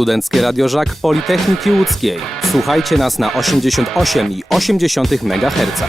Studenckie Radio Żak Politechniki Łódzkiej. Słuchajcie nas na 88 i 80 MHz.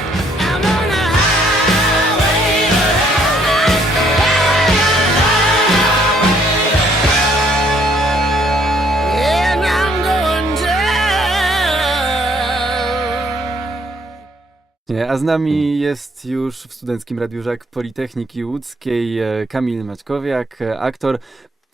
A z nami jest już w Studenckim Radiu Żak Politechniki Łódzkiej e, Kamil Maćkowiak, e, aktor.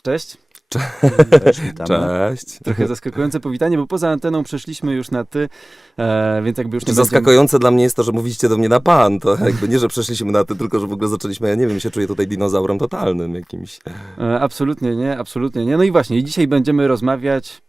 Cześć. Cześć. Cześć. Trochę zaskakujące powitanie, bo poza anteną przeszliśmy już na ty, e, więc jakby już nie będziemy... Zaskakujące dla mnie jest to, że mówicie do mnie na pan. To jakby nie, że przeszliśmy na ty, tylko że w ogóle zaczęliśmy, ja nie wiem, się czuję tutaj dinozaurem totalnym jakimś. E, absolutnie nie, absolutnie nie. No i właśnie, dzisiaj będziemy rozmawiać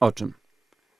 o czym?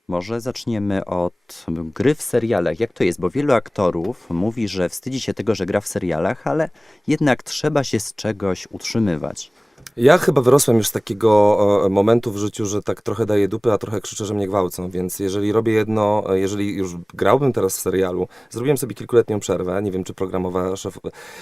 Może zaczniemy od gry w serialach. Jak to jest? Bo wielu aktorów mówi, że wstydzi się tego, że gra w serialach, ale jednak trzeba się z czegoś utrzymywać. Ja chyba wyrosłem już z takiego e, momentu w życiu, że tak trochę daję dupy, a trochę krzyczę, że mnie gwałcą, więc jeżeli robię jedno, e, jeżeli już grałbym teraz w serialu, zrobiłem sobie kilkuletnią przerwę, nie wiem czy programowa szef...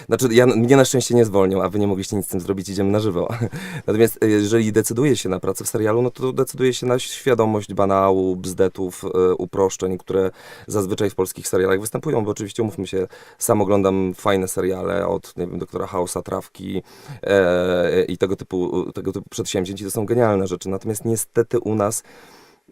Znaczy ja, mnie na szczęście nie zwolnią, a wy nie mogliście nic z tym zrobić, idziemy na żywo. Natomiast e, jeżeli decyduję się na pracę w serialu, no to decyduję się na świadomość banału, bzdetów, e, uproszczeń, które zazwyczaj w polskich serialach występują, bo oczywiście umówmy się, sam oglądam fajne seriale od, nie wiem, doktora Hausa, Trawki e, i tego typu, tego typu przedsięwzięć i to są genialne rzeczy. Natomiast niestety u nas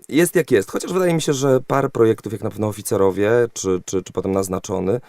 jest jak jest. Chociaż wydaje mi się, że parę projektów, jak na pewno oficerowie, czy, czy, czy potem naznaczony,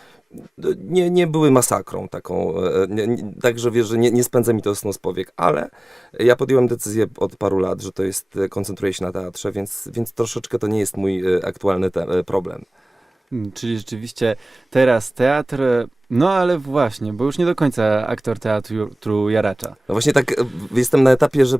nie, nie były masakrą taką. e, Nie, nie, także wiesz, że nie, nie spędza mi to snu z powiek, ale ja podjąłem decyzję od paru lat, że to jest, e, koncentruję się na teatrze, więc, więc troszeczkę to nie jest mój e, aktualny e, problem. Mm, Czyli rzeczywiście teraz teatr, e, no ale właśnie, bo już nie do końca aktor teatru Jaracza. No właśnie tak e, jestem na etapie, że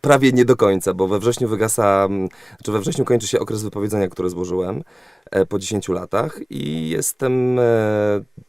prawie nie do końca, bo we wrześniu wygasa, mm, czy we wrześniu kończy się okres wypowiedzenia, który złożyłem e, po 10 latach i jestem e,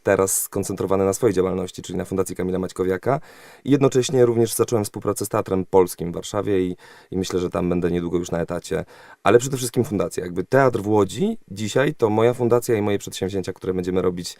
teraz skoncentrowany na swojej działalności, czyli na Fundacji Kamila Maćkowiaka i jednocześnie również zacząłem współpracę z Teatrem Polskim w Warszawie i, i myślę, że tam będę niedługo już na etacie, ale przede wszystkim fundacja. Jakby teatr w Łodzi dzisiaj to moja fundacja i moje przedsięwzięcia, które będziemy robić.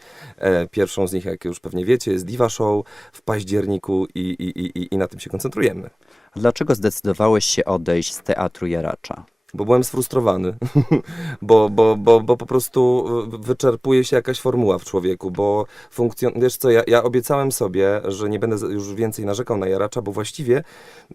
Pierwszą z nich, jak już pewnie wiecie, jest Diva Show w październiku i, i, i, i- na tym się koncentrujemy. A Dlaczego zdecydowałeś się odejść z teatru Jaracza? Bo byłem sfrustrowany, bo, bo, bo, bo po prostu y, wyczerpuje się jakaś formuła w człowieku, bo funkcjon... Wiesz co, ja, ja obiecałem sobie, że nie będę już więcej narzekał na Jaracza, bo właściwie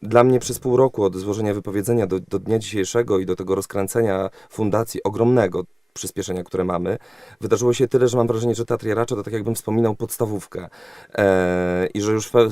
dla mnie przez pół roku od złożenia wypowiedzenia do, do dnia dzisiejszego i do tego rozkręcenia fundacji ogromnego, przyspieszenia, które mamy, wydarzyło się tyle, że mam wrażenie, że Teatr Jaracza to tak jakbym wspominał podstawówkę. E, i że już e,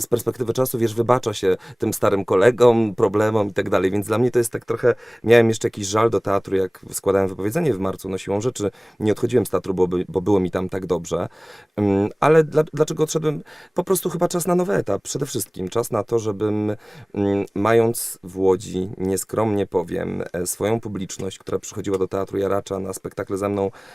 z perspektywy czasu, wiesz, wybacza się tym starym kolegom, problemom i tak dalej, więc dla mnie to jest tak trochę, miałem jeszcze jakiś żal do teatru, jak składałem wypowiedzenie w marcu, no siłą rzeczy. Nie odchodziłem z teatru, bo, bo było mi tam tak dobrze, Mm, ale dla, dlaczego odszedłem? Po prostu chyba czas na nowy etap, przede wszystkim czas na to, żebym mm, mając w Łodzi, nieskromnie powiem, e, swoją publiczność, która przychodziła do Teatru Jaracza na spektakle ze mną,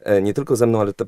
e, nie tylko ze mną, ale te,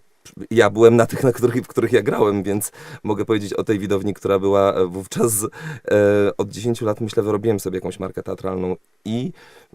ja byłem na tych, na których, w których ja grałem, więc mogę powiedzieć o tej widowni, która była e, wówczas e, od 10 lat, myślę, wyrobiłem sobie jakąś markę teatralną i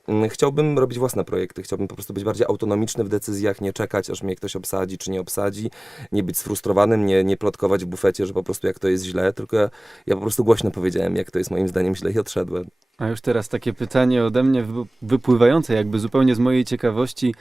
mm, chciałbym robić własne projekty, chciałbym po prostu być bardziej autonomiczny w decyzjach, nie czekać, aż mnie ktoś obsadzi, czy nie obsadzi, nie być sfrustrowanym, nie, nie plotkować w bufecie, że po prostu jak to jest źle, tylko ja, ja po prostu głośno powiedziałem, jak to jest moim zdaniem źle i odszedłem. A już teraz takie pytanie ode mnie wy- wypływające jakby zupełnie z mojej ciekawości.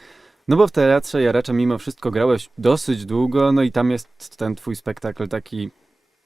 No bo w teatrze Jaracza mimo wszystko grałeś dosyć długo, no i tam jest ten twój spektakl taki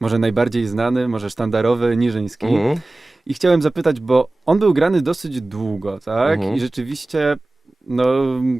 może najbardziej znany, może sztandarowy, Niżyński. Mhm. I chciałem zapytać, bo on był grany dosyć długo, tak? Mhm. I rzeczywiście no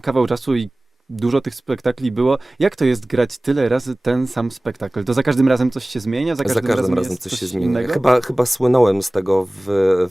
kawał czasu i dużo tych spektakli było. Jak to jest grać tyle razy ten sam spektakl? To za każdym razem coś się zmienia? Za Za każdym, każdym, razem, razem, jest coś się zmienia. innego? Chyba, chyba słynąłem z tego w,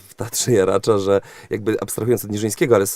w Teatrze Jaracza, że jakby abstrahując od Niżyńskiego, ale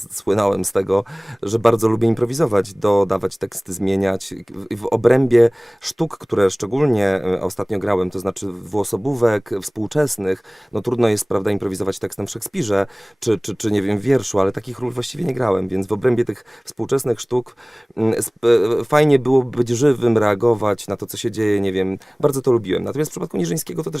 słynąłem z tego, że bardzo lubię improwizować, dodawać teksty, zmieniać. W, w obrębie sztuk, które szczególnie e, ostatnio grałem, to znaczy włosobówek współczesnych, no trudno jest, prawda, improwizować tekstem w Szekspirze, czy, czy, czy nie wiem, wierszu, ale takich ról właściwie nie grałem, więc w obrębie tych współczesnych sztuk mm, sp- e, fajnie było być żywym, reagować na to, co się dzieje, nie wiem, bardzo to lubiłem. Natomiast w przypadku Niżyńskiego to też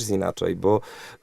jest inaczej, bo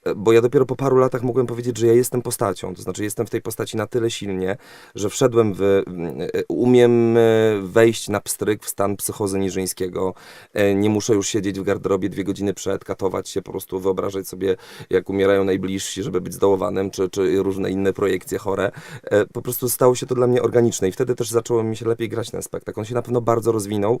e, bo ja dopiero po paru latach mogłem powiedzieć, że ja jestem postacią, to znaczy jestem w tej postaci na tyle silnie, że wszedłem w, mm, e, umiem e, wejść na pstryk w stan psychozy niżyńskiego, E, nie muszę już siedzieć w garderobie dwie godziny przed, katować się, po prostu wyobrażać sobie, jak umierają najbliżsi, żeby być zdołowanym, czy, czy różne inne projekcje chore. E, Po prostu stało się to dla mnie organiczne i wtedy też zaczęło mi się lepiej grać ten spektakl. On się na pewno bardzo rozwinął.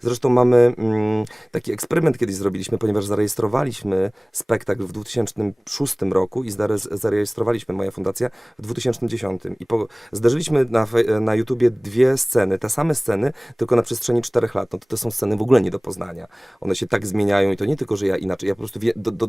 Zresztą mamy mm, taki eksperyment kiedyś zrobiliśmy, ponieważ zarejestrowaliśmy spektakl w 2006 roku i zare- zarejestrowaliśmy, moja fundacja, w 2010. I po, zderzyliśmy na, na YouTubie dwie sceny, te same sceny, tylko na przestrzeni czterech lat. No to, to są sceny w ogóle nie do poznania. One się tak zmieniają i to nie tylko, że ja inaczej, ja po prostu wie, do, do,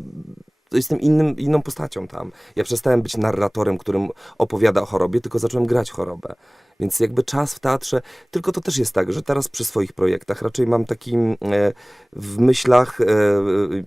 jestem innym, inną postacią tam. Ja przestałem być narratorem, którym opowiada o chorobie, tylko zacząłem grać chorobę. Więc jakby czas w teatrze, tylko to też jest tak, że teraz przy swoich projektach raczej mam taki e, w myślach e,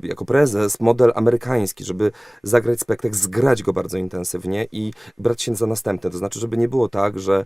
jako prezes model amerykański, żeby zagrać spektakl, zgrać go bardzo intensywnie i brać się za następny. To znaczy, żeby nie było tak, że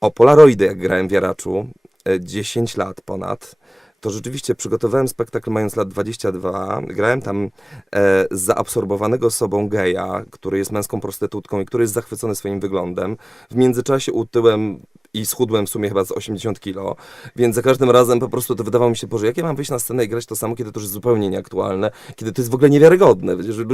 o Polaroidy, jak grałem w Jaraczu, e, 10 lat ponad, to rzeczywiście przygotowałem spektakl mając lat 22. Grałem tam e, zaabsorbowanego sobą geja, który jest męską prostytutką i który jest zachwycony swoim wyglądem. W międzyczasie utyłem i schudłem w sumie chyba z 80 kilo, więc za każdym razem po prostu to wydawało mi się, Boże, jak ja mam wyjść na scenę i grać to samo, kiedy to już jest zupełnie nieaktualne, kiedy to jest w ogóle niewiarygodne, że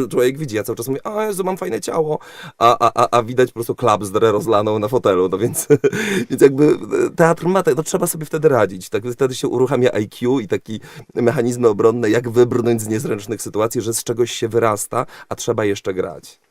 człowiek widzi, ja cały czas mówię, a Jezu, mam fajne ciało, a, a, a, a widać po prostu klapsdrę rozlaną na fotelu, no więc, więc jakby e, teatr ma, te- no trzeba sobie wtedy radzić, tak, wtedy się uruchamia IQ i taki mechanizmy obronne, jak wybrnąć z niezręcznych sytuacji, że z czegoś się wyrasta, a trzeba jeszcze grać.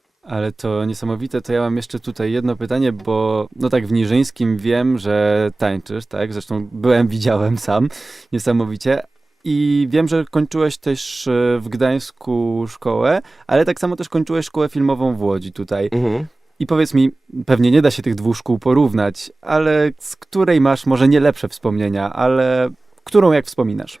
Ale to niesamowite, to ja mam jeszcze tutaj jedno pytanie, bo no tak w Niżyńskim wiem, że tańczysz, tak? Zresztą byłem, widziałem sam, niesamowicie. I wiem, że kończyłeś też e, w Gdańsku szkołę, ale tak samo też kończyłeś szkołę filmową w Łodzi tutaj. Mhm. I powiedz mi, pewnie nie da się tych dwóch szkół porównać, ale z której masz może nie lepsze wspomnienia, ale którą jak wspominasz?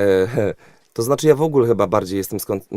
E, to znaczy ja w ogóle chyba bardziej jestem skąd...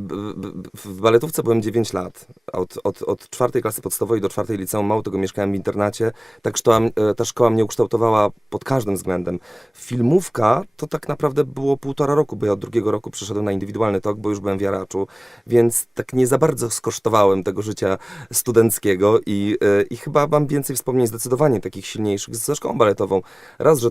B- W baletówce byłem 9 lat. Od, od, od czwartej klasy podstawowej do czwartej liceum, mało tego mieszkałem w internacie. Ta szkoła, e, ta szkoła mnie ukształtowała pod każdym względem. Filmówka to tak naprawdę było półtora roku, bo ja od drugiego roku przeszedłem na indywidualny tok, bo już byłem w Jaraczu, więc tak nie za bardzo skosztowałem tego życia studenckiego i, e, i chyba mam więcej wspomnień zdecydowanie takich silniejszych ze szkołą baletową. Raz, że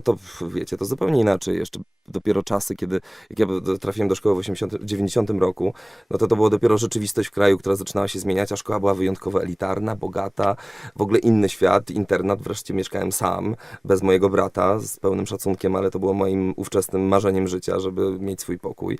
to, wiecie, to zupełnie inaczej. Jeszcze dopiero czasy, kiedy jak ja trafiłem do szkoły w 80, 90 roku, no to to było dopiero rzeczywistość w kraju, która zaczynała się zmieniać, a szkoła była wyjątkowo elitarna, bogata, w ogóle inny świat, internat, wreszcie mieszkałem sam, bez mojego brata, z pełnym szacunkiem, ale to było moim ówczesnym marzeniem życia, żeby mieć swój pokój.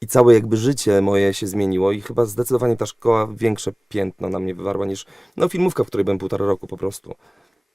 I całe jakby życie moje się zmieniło i chyba zdecydowanie ta szkoła większe piętno na mnie wywarła niż no filmówka, w której byłem półtora roku po prostu.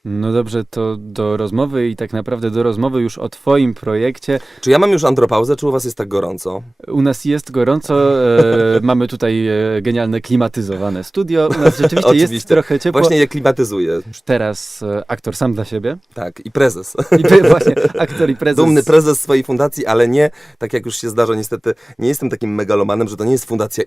No dobrze, to do rozmowy i tak naprawdę do rozmowy już o twoim projekcie. Czy ja mam już andropauzę, czy u was jest tak gorąco? U nas jest gorąco, e, mamy tutaj e, genialne klimatyzowane studio. U nas rzeczywiście jest trochę ciepło. Właśnie je klimatyzuję. Już teraz e, aktor sam dla siebie. Tak, i prezes. I właśnie aktor i prezes. Dumny prezes swojej fundacji, ale nie, tak jak już się zdarza niestety, nie jestem takim megalomanem, że to nie jest fundacja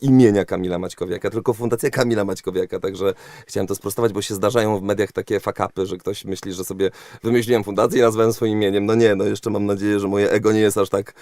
imienia Kamila Maćkowiaka, tylko fundacja Kamila Maćkowiaka, także chciałem to sprostować, bo się zdarzają w mediach takie fakapy, że ktoś myśli, że sobie wymyśliłem fundację i nazwałem swoim imieniem. No nie, no jeszcze mam nadzieję, że moje ego nie jest aż tak,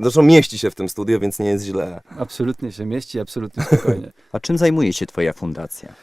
zresztą mieści się w tym studio, więc nie jest źle. Absolutnie się mieści, absolutnie spokojnie. A czym zajmuje się twoja fundacja?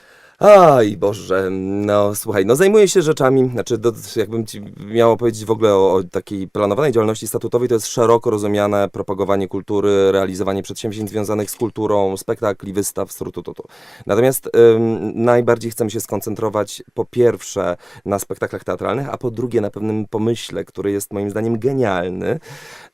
Aj Boże, no słuchaj, no zajmuję się rzeczami, znaczy do, jakbym ci miał powiedzieć w ogóle o, o takiej planowanej działalności statutowej, to jest szeroko rozumiane propagowanie kultury, realizowanie przedsięwzięć związanych z kulturą, spektakli, wystaw, strutututu. Natomiast ym, najbardziej chcemy się skoncentrować po pierwsze na spektaklach teatralnych, a po drugie na pewnym pomyśle, który jest moim zdaniem genialny,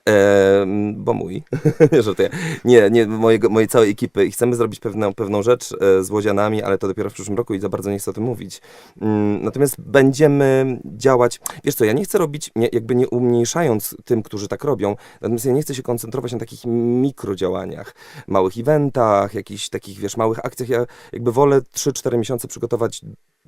em, bo mój, żartuję, nie, nie mojego, mojej całej ekipy i chcemy zrobić pewną, pewną rzecz e, z Łodzianami, ale to dopiero w przyszłym roku i za bardzo nie chcę o tym mówić. Mm, Natomiast będziemy działać, wiesz co, ja nie chcę robić, jakby nie umniejszając tym, którzy tak robią, natomiast ja nie chcę się koncentrować na takich mikrodziałaniach, małych eventach, jakichś takich, wiesz, małych akcjach. Ja jakby wolę 3-4 miesiące przygotować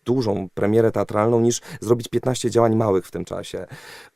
dużą premierę teatralną, niż zrobić 15 działań małych w tym czasie.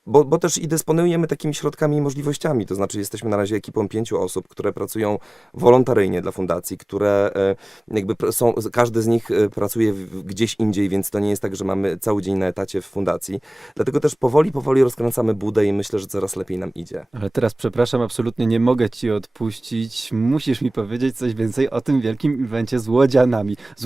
Bo, bo też i dysponujemy takimi środkami i możliwościami, to znaczy jesteśmy na razie ekipą pięciu osób, które pracują wolontaryjnie dla fundacji, które e, jakby są, każdy z nich e, pracuje gdzieś indziej, więc to nie jest tak, że mamy cały dzień na etacie w fundacji. Dlatego też powoli, powoli rozkręcamy budę i myślę, że coraz lepiej nam idzie. Ale teraz, przepraszam, absolutnie nie mogę ci odpuścić. Musisz mi powiedzieć coś więcej o tym wielkim evencie z łodzianami. Z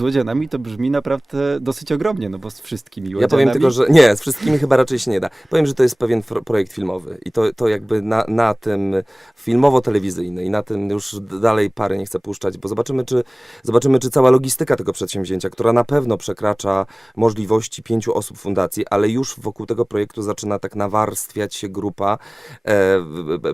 łodzianami to brzmi naprawdę dosyć ogromnie, no bo z wszystkimi Ja powiem tylko, że nie, z wszystkimi chyba raczej się nie da. Powiem, że to jest pewien projekt filmowy i to, to jakby na, na tym filmowo-telewizyjny i na tym już dalej pary nie chcę puszczać, bo zobaczymy czy, zobaczymy, czy cała logistyka tego przedsięwzięcia, która na pewno przekracza możliwości pięciu osób fundacji, ale już wokół tego projektu zaczyna tak nawarstwiać się grupa e,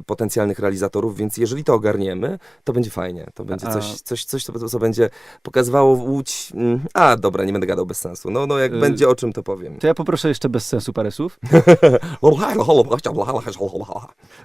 potencjalnych realizatorów, więc jeżeli to ogarniemy, to będzie fajnie. To będzie coś, coś, coś co, co będzie pokazywało Łódź... mm, A, dobra, nie będę gadał bez sensu. No, no jak Y- będzie o czym, to powiem. To ja poproszę jeszcze bez sensu parę słów.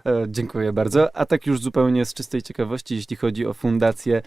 E, dziękuję bardzo. A tak już zupełnie z czystej ciekawości, jeśli chodzi o fundację,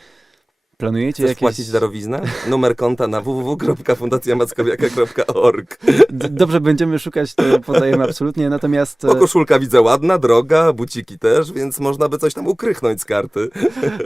planujecie Chcesz jakieś... płacić darowiznę? Numer konta na www.fundacjamackowiaka.org Dobrze, będziemy szukać, to podajemy absolutnie, natomiast... Bo koszulka widzę ładna, droga, buciki też, więc można by coś tam ukrychnąć z karty.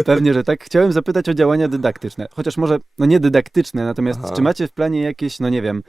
Pewnie, że tak. Chciałem zapytać o działania dydaktyczne. Chociaż może, no nie dydaktyczne, natomiast Aha. czy macie w planie jakieś, no nie wiem,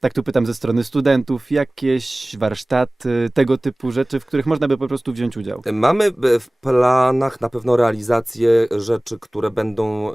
tak tu pytam ze strony studentów, jakieś warsztaty, tego typu rzeczy, w których można by po prostu wziąć udział? Mamy e, w planach na pewno realizację rzeczy, które będą e,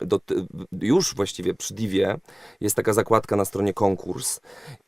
doty- już właściwie przy Divie. Jest taka zakładka na stronie konkurs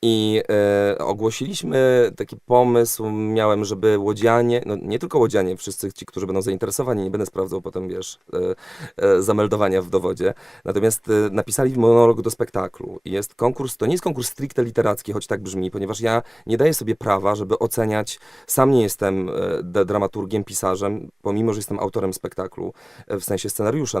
i e, ogłosiliśmy taki pomysł, miałem, żeby łodzianie, no nie tylko łodzianie, wszyscy ci, którzy będą zainteresowani, nie będę sprawdzał potem, wiesz, e, e, zameldowania w dowodzie, natomiast e, napisali monolog do spektaklu. I jest konkurs, to nie jest konkurs stricte literacki, choć tak brzmi, ponieważ ja nie daję sobie prawa, żeby oceniać, sam nie jestem e, dramaturgiem, pisarzem, pomimo, że jestem autorem spektaklu, e, w sensie scenariusza,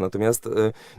natomiast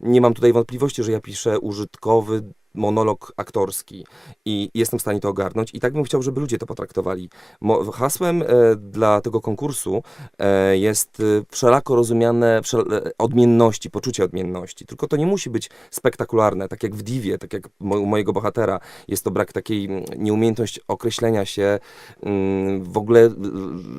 nie mam tutaj wątpliwości, że ja piszę użytkowy monolog aktorski i jestem w stanie to ogarnąć i tak bym chciał, żeby ludzie to potraktowali. Mo- hasłem e, dla tego konkursu e, jest e, wszelako rozumiane wszel- e, odmienności, poczucie odmienności. Tylko to nie musi być spektakularne, tak jak w Divie, tak jak mo- u mojego bohatera. Jest to brak takiej nieumiejętność określenia się mm, w ogóle,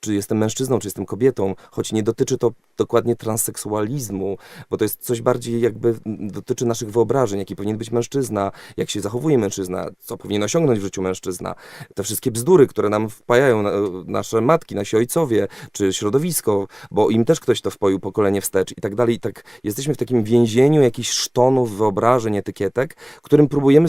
czy jestem mężczyzną, czy jestem kobietą, choć nie dotyczy to dokładnie transseksualizmu, bo to jest coś bardziej jakby dotyczy naszych wyobrażeń, jaki powinien być mężczyzna, jak się zachowuje mężczyzna, co powinien osiągnąć w życiu mężczyzna. Te wszystkie bzdury, które nam wpajają na, nasze matki, nasi ojcowie, czy środowisko, bo im też ktoś to wpoił pokolenie wstecz i tak dalej. I tak jesteśmy w takim więzieniu jakichś sztonów, wyobrażeń, etykietek, którym próbujemy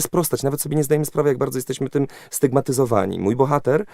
sprostać. Nawet sobie nie zdajemy sprawy, jak bardzo jesteśmy tym stygmatyzowani. Mój bohater,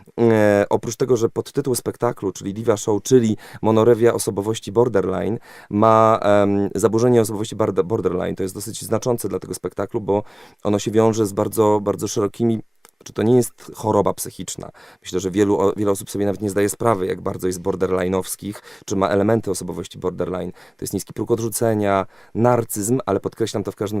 e, oprócz tego, że podtytuł spektaklu, czyli Diva Show, czyli monorewia osobowości borderline, ma em, zaburzenie osobowości borderline. To jest dosyć znaczące dla tego spektaklu, bo ono się wiąże z bardzo, bardzo szerokimi czy to nie jest choroba psychiczna? Myślę, że wielu, wiele osób sobie nawet nie zdaje sprawy, jak bardzo jest borderline'owskich, czy ma elementy osobowości borderline. To jest niski próg odrzucenia, narcyzm, ale podkreślam to w każdym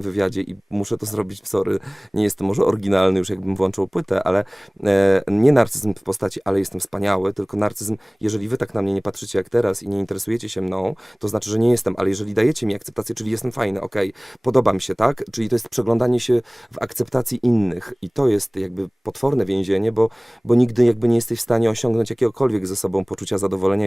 wywiadzie i muszę to zrobić, sorry, nie jestem może oryginalny już jakbym włączył płytę, ale e, nie narcyzm w postaci, ale jestem wspaniały, tylko narcyzm, jeżeli wy tak na mnie nie patrzycie jak teraz i nie interesujecie się mną, to znaczy, że nie jestem, ale jeżeli dajecie mi akceptację, czyli jestem fajny, okej, podoba mi się, tak? Czyli to jest przeglądanie się w akceptacji innych i to jest jakby potworne więzienie, bo, bo nigdy jakby nie jesteś w stanie osiągnąć jakiegokolwiek ze sobą poczucia zadowolenia,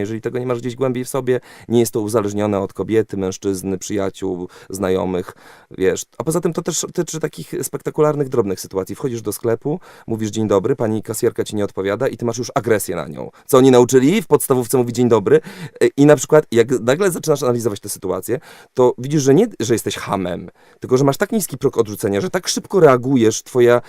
jeżeli tego nie masz gdzieś głębiej w sobie, nie jest to uzależnione od kobiety, mężczyzny, przyjaciół, znajomych, wiesz. A poza tym to też tyczy takich spektakularnych, drobnych sytuacji. Wchodzisz do sklepu, mówisz dzień dobry, pani kasjerka ci nie odpowiada i ty masz już agresję na nią. Co oni nauczyli? W podstawówce mówi dzień dobry E, i na przykład jak nagle zaczynasz analizować tę sytuację, to widzisz, że nie, że jesteś hamem, tylko że masz tak niski próg odrzucenia, że tak szybko reagujesz, twoja,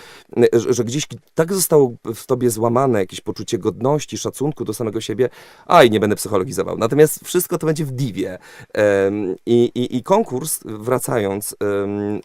e, że, że gdzieś tak zostało w tobie złamane jakieś poczucie godności, szacunku do samego siebie, aj, nie będę psychologizował. Natomiast wszystko to będzie w divie. Em, I, i, I konkurs, wracając,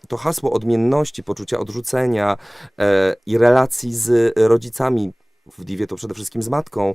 to hasło odmienności, poczucia odrzucenia e, i relacji z rodzicami, w divie to przede wszystkim z matką,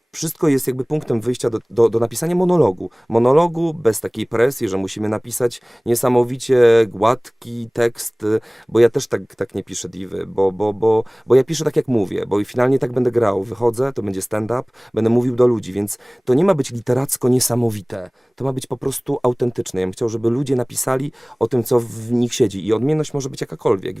wszystko jest jakby punktem wyjścia do, do, do napisania monologu. Monologu bez takiej presji, że musimy napisać niesamowicie gładki tekst, bo ja też tak, tak nie piszę diwy, bo, bo, bo, bo ja piszę tak jak mówię, bo i finalnie tak będę grał. Wychodzę, to będzie stand-up, będę mówił do ludzi, więc to nie ma być literacko niesamowite. To ma być po prostu autentyczne. Ja bym chciał, żeby ludzie napisali o tym, co w nich siedzi. I odmienność może być jakakolwiek.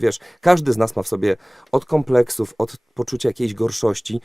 Wiesz, każdy z nas ma w sobie od kompleksów, od poczucia jakiejś gorszości.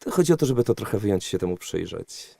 To chodzi o to, żeby to trochę wyjąć się temu przyjrzeć.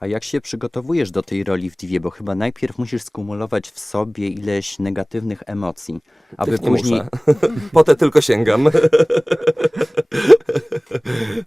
A jak się przygotowujesz do tej roli w Divie? Bo chyba najpierw musisz skumulować w sobie ileś negatywnych emocji, aby Tych nie później... muszę. Po te tylko sięgam.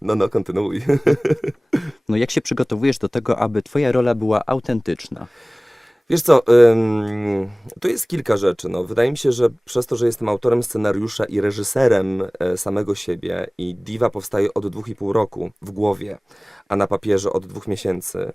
No, no, kontynuuj. No jak się przygotowujesz do tego, aby twoja rola była autentyczna? Wiesz co, ym, to jest kilka rzeczy. No. Wydaje mi się, że przez to, że jestem autorem scenariusza i reżyserem e, samego siebie i Diva powstaje od dwóch i pół roku w głowie, a na papierze od dwóch miesięcy.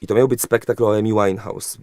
I to miał być spektakl o Amy Winehouse.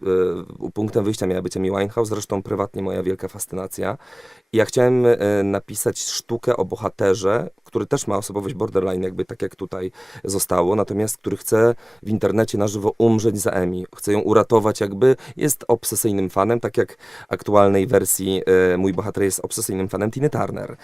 E, Punktem wyjścia miała być Amy Winehouse, zresztą prywatnie moja wielka fascynacja. I ja chciałem e, napisać sztukę o bohaterze, który też ma osobowość borderline, jakby tak jak tutaj zostało, natomiast który chce w internecie na żywo umrzeć za Emi. Chce ją uratować, jakby jest obsesyjnym fanem, tak jak aktualnej wersji e, mój bohater jest obsesyjnym fanem Tiny Turner.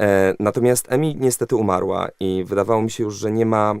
E, natomiast Emi niestety umarła i wydawało mi się już, że nie ma,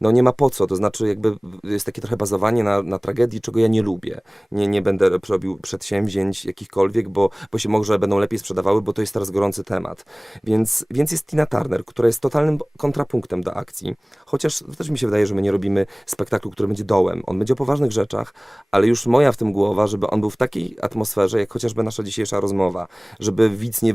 no nie ma po co, to znaczy jakby jest takie trochę bazowanie na, na tragedii, czego ja nie lubię. Nie, nie będę robił przedsięwzięć jakichkolwiek, bo, bo się może będą lepiej sprzedawały, bo to jest teraz gorący temat. Więc, więc jest Tina Turner, która jest totalnym kontrapunktem do akcji. Chociaż też mi się wydaje, że my nie robimy spektaklu, który będzie dołem. On będzie o poważnych rzeczach, ale już moja w tym głowa, żeby on był w takiej atmosferze, jak chociażby nasza dzisiejsza rozmowa. Żeby widz nie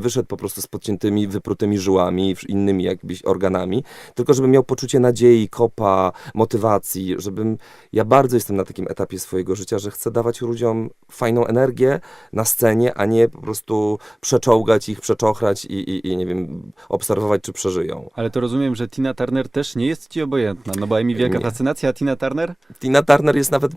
wyszedł po prostu z podciętymi, wyprutymi żyłami, innymi jakbyś organami, tylko żeby miał poczucie nadziei, kopa, motywacji, żebym... Ja bardzo jestem na takim etapie swojego życia, że chcę dawać ludziom fajną energię na scenie, a nie po prostu przeczołgać ich, przeczochrać i, i, i nie wiem, obserwować, czy przeżyją. Ale to rozumiem, że Tina Turner też nie jest ci obojętna, no bo mi wielka Nie. fascynacja, a Tina Turner? Tina Turner jest nawet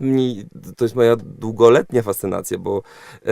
mi, to jest moja długoletnia fascynacja, bo e,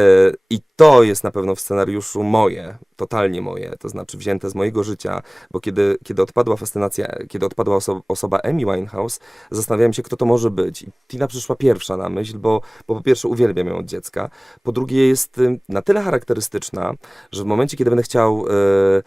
i to jest na pewno w scenariuszu moje, totalnie moje, to znaczy wzięte z mojego życia, bo kiedy, kiedy odpadła fascynacja, kiedy odpadła oso osoba Amy Winehouse, zastanawiałem się, kto to może być. I Tina przyszła pierwsza na myśl, bo, bo po pierwsze uwielbiam ją od dziecka, po drugie jest y, na tyle charakterystyczna, że w momencie, kiedy będę chciał, e,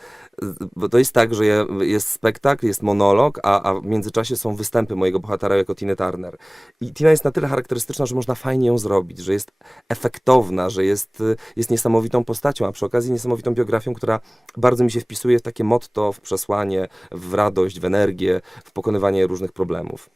bo to jest tak, że jest spektakl, jest monolog, a, a w międzyczasie są występy mojego bohatera jako Tiny Turner. I Tina jest na tyle charakterystyczna, że można fajnie ją zrobić, że jest efektowna, że jest, jest niesamowitą postacią, a przy okazji niesamowitą biografią, która bardzo mi się wpisuje w takie motto, w przesłanie, w radość, w energię, w pokonywanie różnych problemów.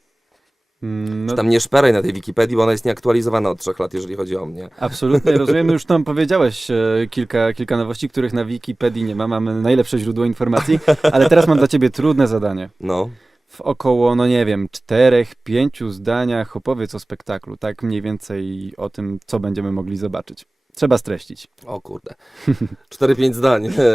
Mm, No, Tam nie szperaj na tej Wikipedii, bo ona jest nieaktualizowana od trzech lat, jeżeli chodzi o mnie. absolutnie rozumiem. Już nam powiedziałeś e, kilka, kilka nowości, których na Wikipedii nie ma. Mamy najlepsze źródło informacji, ale teraz mam dla ciebie trudne zadanie. No. W około, no nie wiem, czterech, pięciu zdaniach opowiedz o spektaklu. Tak mniej więcej o tym, co będziemy mogli zobaczyć. Trzeba streścić. O kurde. 4-5 zdań. E,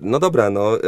No dobra, no. e,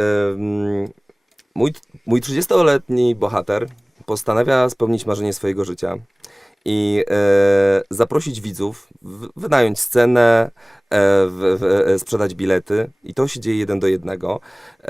Mój, mój 30-letni bohater postanawia spełnić marzenie swojego życia i e, zaprosić widzów, w, wynająć scenę, e, w, w, e, sprzedać bilety i to się dzieje jeden do jednego. E,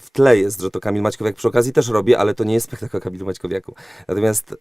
w tle jest, że to Kamil Maćkowiak przy okazji też robi, ale to nie jest spektakl Kamilu Maćkowiaku. Natomiast e,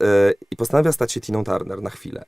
i postanawia stać się Tiną Turner na chwilę.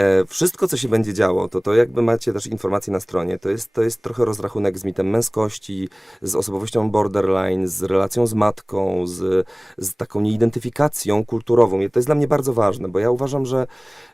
E, wszystko, co się będzie działo, to to jakby macie też informacje na stronie, to jest, to jest trochę rozrachunek z mitem męskości, z osobowością borderline, z relacją z matką, z, z taką nieidentyfikacją kulturową. I to jest dla mnie bardzo ważne, bo ja uważam, że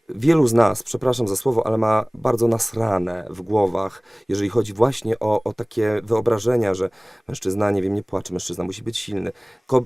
wielu z nas, przepraszam za słowo, ale ma bardzo nasrane w głowach, jeżeli chodzi właśnie o, o takie wyobrażenia, że mężczyzna, nie wiem, nie płacze, mężczyzna musi być silny. Ko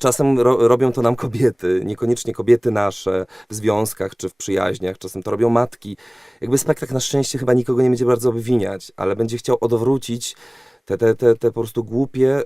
Czasem ro robią to nam kobiety, niekoniecznie kobiety nasze w związkach czy w przyjaźniach, czasem to robią matki. Jakby spektakl na szczęście chyba nikogo nie będzie bardzo obwiniać, ale będzie chciał odwrócić te, te, te, te po prostu głupie e,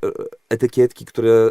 etykietki, które,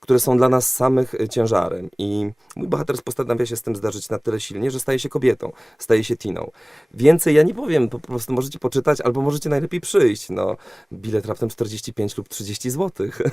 które są dla nas samych e, ciężarem. I mój bohater postanawia się z tym zdarzyć na tyle silnie, że staje się kobietą, staje się tiną. Więcej ja nie powiem, po prostu możecie poczytać, albo możecie najlepiej przyjść. No, bilet raptem 45 lub 30 złotych.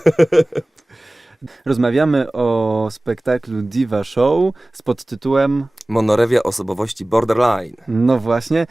Rozmawiamy o spektaklu Diva Show z podtytułem Monorewia osobowości borderline. No właśnie.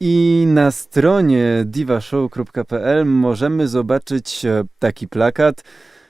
I na stronie divashow.pl możemy zobaczyć e, taki plakat.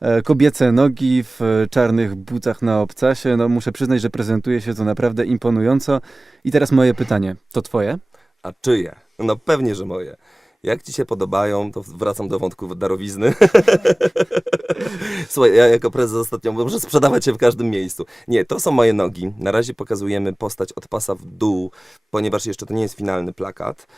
e, kobiece nogi w czarnych butach na obcasie. No muszę przyznać, że prezentuje się to naprawdę imponująco. I teraz moje pytanie, to twoje? A czyje? No pewnie, że moje. Jak ci się podobają, to wracam do wątku darowizny. Słuchaj, ja jako prezes ostatnio muszę sprzedawać się w każdym miejscu. Nie, to są moje nogi. Na razie pokazujemy postać od pasa w dół, ponieważ jeszcze to nie jest finalny plakat,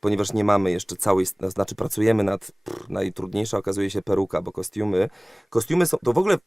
ponieważ nie mamy jeszcze całej, znaczy pracujemy nad, pff, najtrudniejsza okazuje się peruka, bo kostiumy, kostiumy są, to w ogóle,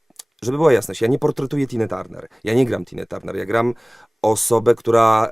żeby była jasność, ja nie portretuję Tiny Turner, ja nie gram Tiny Turner, ja gram osobę, która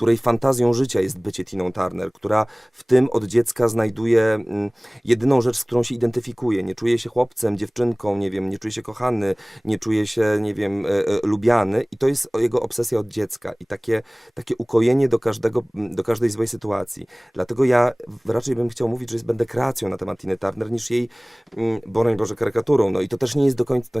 której fantazją życia jest bycie Tiną Turner, która w tym od dziecka znajduje mm, jedyną rzecz, z którą się identyfikuje. Nie czuje się chłopcem, dziewczynką, nie wiem, nie czuje się kochany, nie czuje się, nie wiem, e, e, lubiany i to jest jego obsesja od dziecka i takie, takie ukojenie do, każdego, mm, do każdej złej sytuacji. Dlatego ja raczej bym chciał mówić, że jest, będę kreacją na temat Tiny Turner niż jej, mm, broń Boże, karykaturą. No i to też nie jest do końca, to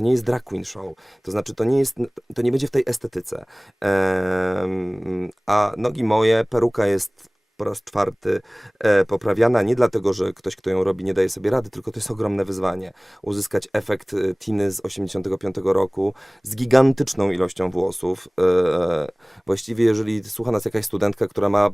nie jest drag queen show. To znaczy, to nie jest, to nie będzie w tej estetyce. Em, a nogi moje, peruka jest po raz czwarty e, poprawiana, nie dlatego, że ktoś, kto ją robi, nie daje sobie rady, tylko to jest ogromne wyzwanie. Uzyskać efekt e, Tiny z 85 roku z gigantyczną ilością włosów. E, właściwie, jeżeli słucha nas jakaś studentka, która ma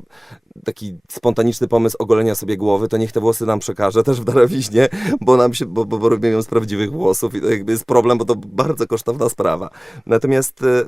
taki spontaniczny pomysł ogolenia sobie głowy, to niech te włosy nam przekaże też w darowiźnie, bo nam się, bo, bo, bo robimy ją z prawdziwych włosów i to jakby jest problem, bo to bardzo kosztowna sprawa. Natomiast e, e,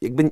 jakby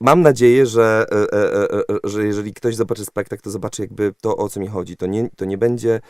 mam nadzieję, że, e, e, e, że jeżeli ktoś zobaczy spektakl, to zobaczy jakby to, o co mi chodzi. To nie, to nie, będzie,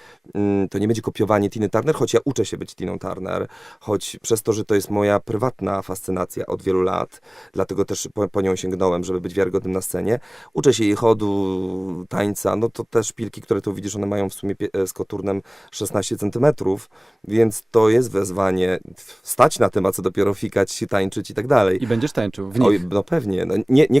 mm, to nie będzie kopiowanie Tiny Turner, choć ja uczę się być Tiną Turner, choć przez to, że to jest moja prywatna fascynacja od wielu lat, dlatego też po, po nią sięgnąłem, żeby być wiarygodnym na scenie. Uczę się jej chodu, tańca, no to te szpilki, które tu widzisz, one mają w sumie z koturnem 16 centymetrów, więc to jest wezwanie stać na tym, a co dopiero fikać, się tańczyć i tak dalej. I będziesz tańczył w nich. No pewnie. No, nie, nie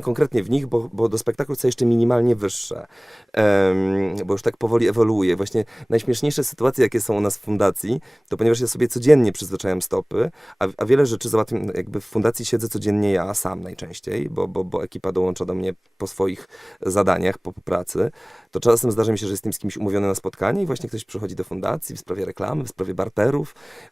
konkretnie w nich, bo, bo do spektaklu chcę jeszcze minimalnie wyższe. Em, bo już tak powoli ewoluuje. Właśnie najśmieszniejsze sytuacje, jakie są u nas w fundacji, to ponieważ ja sobie codziennie przyzwyczajam stopy, a, a wiele rzeczy załatwiam, jakby w fundacji siedzę codziennie ja sam najczęściej, bo, bo, bo ekipa dołącza do mnie po swoich zadaniach, po, po pracy, to czasem zdarza mi się, że jestem z kimś umówiony na spotkanie i właśnie ktoś przychodzi do fundacji w sprawie reklamy, w sprawie barterów,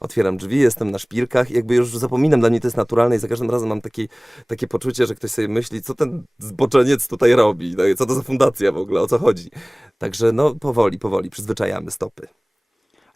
otwieram drzwi, jestem na szpilkach i jakby już zapominam, dla mnie to jest naturalne i za każdym razem mam takie, takie poczucie, że ktoś sobie myśli, co ten zboczeniec tutaj robi, no co to za fundacja w ogóle, o co chodzi. Także no powoli, powoli, przyzwyczajamy stopy.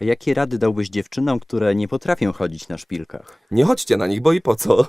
Jakie rady dałbyś dziewczynom, które nie potrafią chodzić na szpilkach? Nie chodźcie na nich, bo i po co?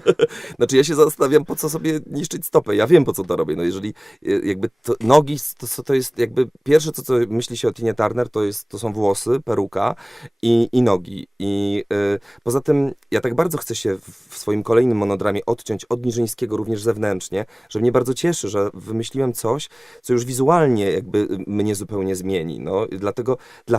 znaczy ja się zastanawiam, po co sobie niszczyć stopę. Ja wiem, po co to robię. No jeżeli e, jakby to, nogi, to, to jest jakby pierwsze, co, co myśli się o Tinie Turner, to, jest, to są włosy, peruka i, i nogi. I e, poza tym ja tak bardzo chcę się w, swoim kolejnym monodramie odciąć od Niżyńskiego również zewnętrznie, że mnie bardzo cieszy, że wymyśliłem coś, co już wizualnie jakby mnie zupełnie zmieni. No, dlatego dla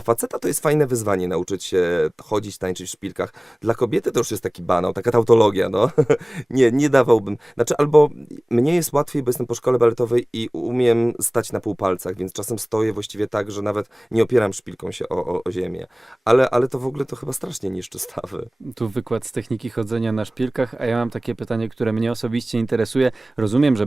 faceta to jest fajne wyzwanie nauczyć się chodzić, tańczyć w szpilkach. Dla kobiety to już jest taki banał, taka tautologia, no. nie, nie dawałbym. Znaczy, albo mnie jest łatwiej, bo jestem po szkole baletowej i umiem stać na półpalcach, więc czasem stoję właściwie tak, że nawet nie opieram szpilką się o, o, o ziemię. Ale, ale to w ogóle to chyba strasznie niszczy stawy. Tu wykład z techniki chodzenia na szpilkach, a ja mam takie pytanie, które mnie osobiście interesuje. Rozumiem, że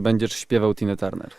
będziesz śpiewał Tina Turner.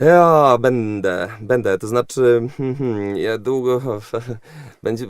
Ja będę, będę, to znaczy, hmm, ja długo będzie.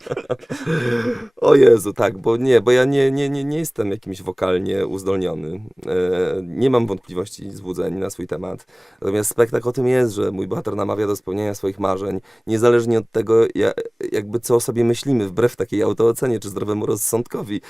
o Jezu, tak, bo nie, bo ja nie, nie, nie, nie jestem jakimś wokalnie uzdolniony. E, nie mam wątpliwości złudzeń na swój temat. Natomiast spektakl o tym jest, że mój bohater namawia do spełnienia swoich marzeń, niezależnie od tego, ja, jakby co o sobie myślimy, wbrew takiej autoocenie czy zdrowemu rozsądkowi.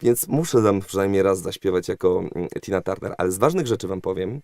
Więc muszę tam przynajmniej raz zaśpiewać jako mm, Tina Turner. Ale z ważnych rzeczy wam powiem,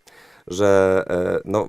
że e, no,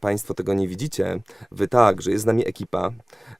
Państwo tego nie widzicie, Wy tak, że jest z nami ekipa,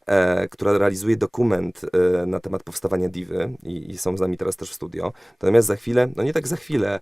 e, która realizuje dokument e, na temat powstawania Divy i, i są z nami teraz też w studio. Natomiast za chwilę, no nie tak za chwilę,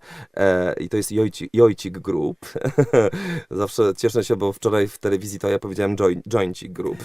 i to jest Jojcik, Jojcik Group. Zawsze cieszę się, bo wczoraj w telewizji to ja powiedziałem Joy, Joincik Group,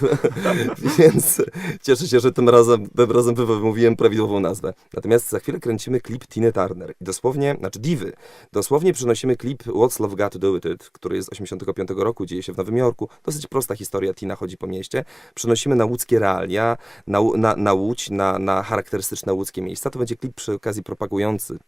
więc cieszę się, że tym razem, tym razem wymówiłem prawidłową nazwę. Natomiast za chwilę kręcimy klip Tiny Turner i dosłownie, znaczy Divy, dosłownie przenosimy klip What's Love Got to Do It, który jest z 85 roku, dzieje się w Nowym Jorku. Dosyć prosta historia, Tina chodzi po mieście. Przenosimy na łódzkie realia, na, na, na Łódź, na, na charakterystyczne łódzkie miejsca. To będzie klip przy okazji propagujący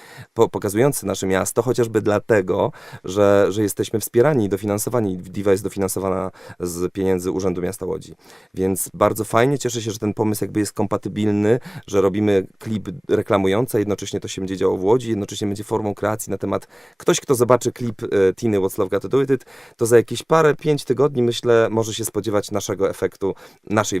po, pokazujący nasze miasto, chociażby dlatego, że, że jesteśmy wspierani i dofinansowani. Diva jest dofinansowana z pieniędzy Urzędu Miasta Łodzi. Więc bardzo fajnie, cieszę się, że ten pomysł jakby jest kompatybilny, że robimy klip reklamujący, jednocześnie to się będzie działo w Łodzi, jednocześnie będzie formą kreacji na temat, ktoś kto zobaczy klip e, Tiny What's Love Got To Do It, to za jakieś parę, pięć tygodni myślę, może się spodziewać naszego efektu, naszej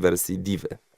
wersji Divy.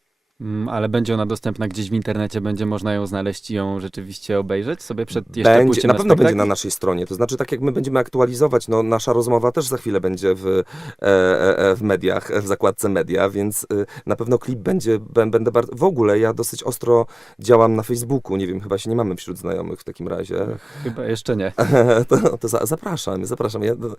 Mm, ale będzie ona dostępna gdzieś w internecie, będzie można ją znaleźć i ją rzeczywiście obejrzeć sobie przed jeszcze Będzie, na na, pewno będzie na naszej stronie. To znaczy, tak jak my będziemy aktualizować, no nasza rozmowa też za chwilę będzie w, e, e, e, w mediach, w zakładce media, więc e, na pewno klip będzie, bę- będę bardzo... W ogóle ja dosyć ostro działam na Facebooku, nie wiem, chyba się nie mamy wśród znajomych w takim razie. Chyba jeszcze nie. to, to za, zapraszam, zapraszam. Ja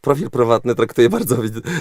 profil prywatny traktuję bardzo,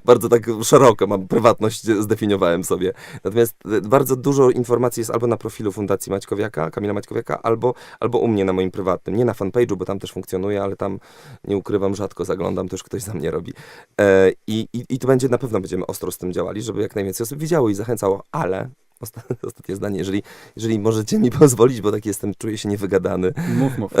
bardzo tak szeroko, mam prywatność, zdefiniowałem sobie. Natomiast e, bardzo dużo informacji jest albo na profilu Fundacji Maćkowiaka, Kamila Maćkowiaka, albo, albo u mnie na moim prywatnym. Nie na fanpage'u, bo tam też funkcjonuje, ale tam nie ukrywam, rzadko zaglądam, to już ktoś za mnie robi. E, i, i, I to będzie, na pewno będziemy ostro z tym działali, żeby jak najwięcej osób widziało i zachęcało, ale osta- ostatnie zdanie, jeżeli, jeżeli możecie mi pozwolić, bo tak jestem, czuję się niewygadany, Mów, mów.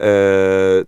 e,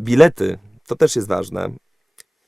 bilety, to też jest ważne.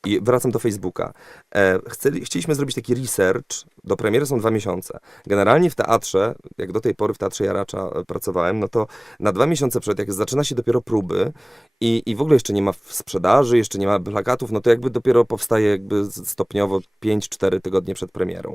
I wracam do Facebooka. E, chceli, chcieliśmy zrobić taki research. Do premiery są dwa miesiące. Generalnie w teatrze, jak do tej pory w Teatrze Jaracza e, pracowałem, no to na dwa miesiące przed, jak zaczyna się dopiero próby i, i w ogóle jeszcze nie ma sprzedaży, jeszcze nie ma plakatów, no to jakby dopiero powstaje jakby stopniowo 5-4 tygodnie przed premierą.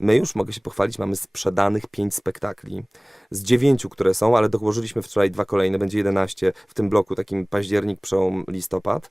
My już, mogę się pochwalić, mamy sprzedanych 5 spektakli z dziewięciu, które są, ale dołożyliśmy wczoraj dwa kolejne, będzie 11 w tym bloku, takim październik, przełom, listopad,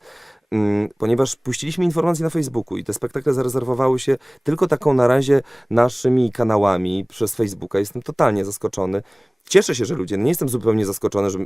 mm, ponieważ puściliśmy informacje na Facebooku i te spektakle zarezerwowały się tylko taką na razie naszymi kanałami przez Facebooka. Jestem totalnie zaskoczony. Cieszę się, że ludzie, nie jestem zupełnie zaskoczony, że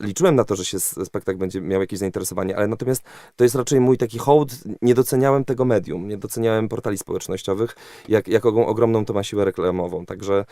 liczyłem na to, że się spektakl będzie miał jakieś zainteresowanie, ale natomiast to jest raczej mój taki hołd, nie doceniałem tego medium, nie doceniałem portali społecznościowych, jak, ogromną to ma siłę reklamową, także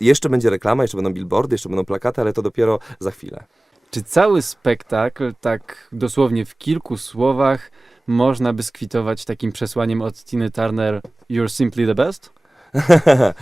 jeszcze będzie reklama, jeszcze będą billboardy, jeszcze będą plakaty, ale to dopiero za chwilę. Czy cały spektakl, tak dosłownie w kilku słowach, można by skwitować takim przesłaniem od Tiny Turner You're simply the best?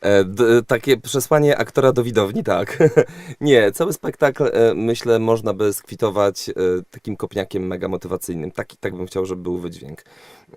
E, d, takie przesłanie aktora do widowni, tak. Nie, cały spektakl e, myślę można by skwitować e, takim kopniakiem mega motywacyjnym. Taki, tak bym chciał, żeby był wydźwięk.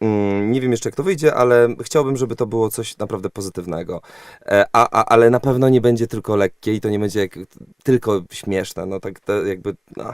Mm, nie wiem jeszcze jak to wyjdzie, ale chciałbym, żeby to było coś naprawdę pozytywnego. E, a, a, ale na pewno nie będzie tylko lekkie i to nie będzie jak, tylko śmieszne. No tak jakby... No.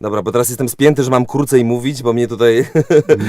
Dobra, bo teraz jestem spięty, że mam krócej mówić, bo mnie tutaj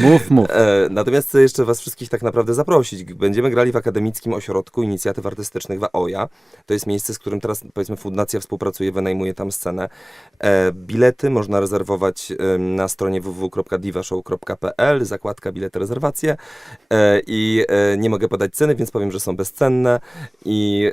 Mów, mów. E, natomiast chcę jeszcze Was wszystkich tak naprawdę zaprosić. Będziemy grali w Akademickim Ośrodku Inicjatyw Artystycznych w AOJA. To jest miejsce, z którym teraz powiedzmy Fundacja współpracuje, wynajmuje tam scenę. E, bilety można rezerwować na stronie www.divashow.pl, zakładka bilety rezerwacje. E, I nie mogę podać ceny, więc powiem, że są bezcenne. I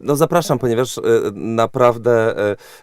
no zapraszam, ponieważ naprawdę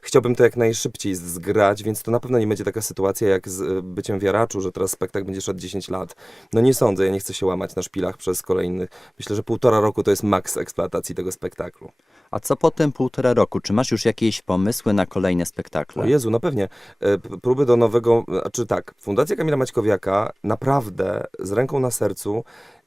chciałbym to jak najszybciej zgrać, więc to na pewno nie będzie taka sytuacja jak z e, byciem w Jaraczu, że teraz spektakl będzie szedł 10 lat. No nie sądzę, ja nie chcę się łamać na szpilach przez kolejnych, myślę, że półtora roku to jest maks eksploatacji tego spektaklu. A co po tym półtora roku? Czy masz już jakieś pomysły na kolejne O spektakle? Jezu, no pewnie. E, Próby do nowego, czy tak, Fundacja Kamila Maćkowiaka naprawdę z ręką na sercu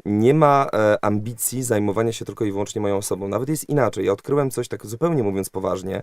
nie ma e, ambicji zajmowania się tylko i wyłącznie moją osobą. Nawet jest inaczej. Ja odkryłem coś tak zupełnie mówiąc poważnie,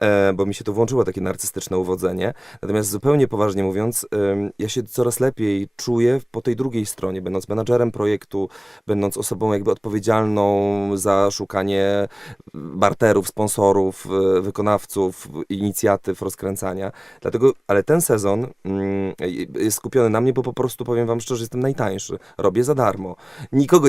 e, bo mi się tu włączyło takie narcystyczne uwodzenie. Natomiast zupełnie poważnie mówiąc, em, ja się coraz lepiej czuję po tej drugiej stronie, będąc menadżerem projektu, będąc osobą jakby odpowiedzialną za szukanie barterów, sponsorów, e, wykonawców, inicjatyw, rozkręcania. Dlatego, ale ten sezon mm, jest skupiony na mnie, bo po prostu powiem wam szczerze, jestem najtańszy. Robię za darmo. Nikogo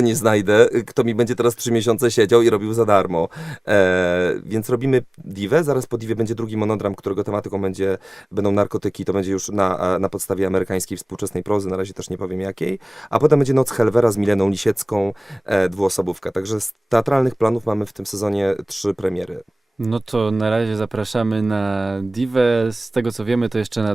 nie znajdę, kto mi będzie teraz trzy miesiące siedział i robił za darmo. E, więc robimy Divę, zaraz po Diwie będzie drugi monodram, którego tematyką będzie, będą narkotyki, to będzie już na, na podstawie amerykańskiej współczesnej prozy, na razie też nie powiem jakiej, a potem będzie Noc Helwera z Mileną Lisiecką, e, dwuosobówka. Także z teatralnych planów mamy w tym sezonie trzy premiery. No to na razie zapraszamy na Divę. Z tego co wiemy, to jeszcze na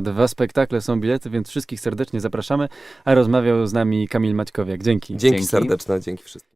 dwa spektakle są bilety, więc wszystkich serdecznie zapraszamy. A rozmawiał z nami Kamil Maćkowiak. Dzięki. Dzięki, Dzięki. serdeczne, dzięki wszystkim.